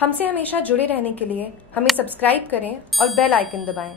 हमसे हमेशा जुड़े रहने के लिए हमें सब्सक्राइब करें और बेल आइकन दबाएँ।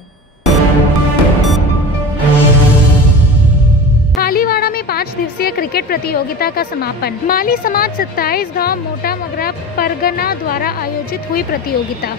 थालीवाड़ा में पाँच दिवसीय क्रिकेट प्रतियोगिता का समापन माली समाज 27 गाँव मोटा मगरा परगना द्वारा आयोजित हुई प्रतियोगिता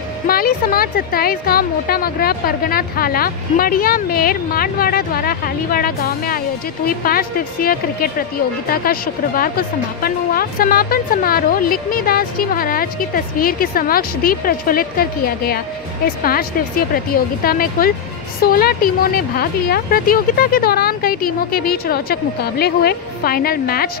माली समाज 27 गाँव मोटा मगरा परगना थाला, मड़िया, मेर, मांडवाड़ा द्वारा हालीवाड़ा गाँव में आयोजित हुई पाँच दिवसीय क्रिकेट प्रतियोगिता का शुक्रवार को समापन हुआ। समापन समारोह लिखमी दास जी महाराज की तस्वीर के समक्ष दीप प्रज्वलित कर किया गया। इस पाँच दिवसीय प्रतियोगिता में कुल 16 टीमों ने भाग लिया। प्रतियोगिता के दौरान कई टीमों के बीच रोचक मुकाबले हुए। फाइनल मैच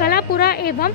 कलापुरा एवं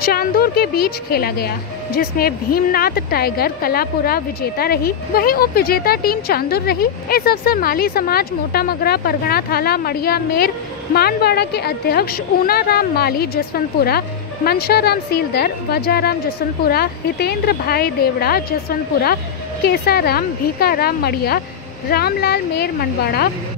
चांदूर के बीच खेला गया, जिसमें भीमनाथ टाइगर, कलापुरा विजेता रही, वहीं उप विजेता टीम चांदुर रही। इस अवसर माली समाज, मोटा मगरा परगना थाला, मड़िया मेर, मानवाड़ा के अध्यक्ष ऊना राम माली जसवंतपुरा मनशाराम सीलदर, वजाराम जसवंतपुरा, हितेंद्र भाई देवड़ा जसवंतपुरा, केसाराम भीकाराम मड़िया, रामलाल मेर मंडवाड़ा,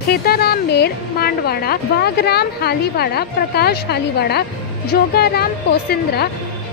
खेताराम मेर मांडवाड़ा वाघराम हालीवाड़ा, प्रकाश हालीवाड़ा जोगाराम कोसिंद्रा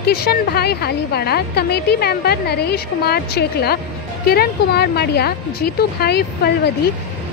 किशन भाई हालीवाड़ा, कमेटी मेंबर नरेश कुमार चेकला किरण कुमार मड़िया जीतू भाई फलवदी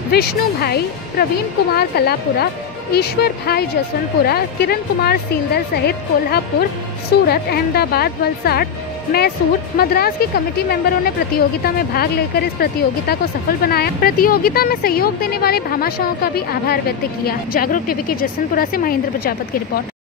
विष्णु भाई प्रवीण कुमार कलापुरा ईश्वर भाई जसवंतपुरा, किरण कुमार सीलदर सहित कोल्हापुर, सूरत, अहमदाबाद, वलसाड, मैसूर, मद्रास की कमेटी मेंबरों ने प्रतियोगिता में भाग लेकर इस प्रतियोगिता को सफल बनाया। प्रतियोगिता में सहयोग देने वाले भामाशाहों का भी आभार व्यक्त किया। जागरूक टीवी के जसनपुरा से महेंद्र प्रजापत की रिपोर्ट।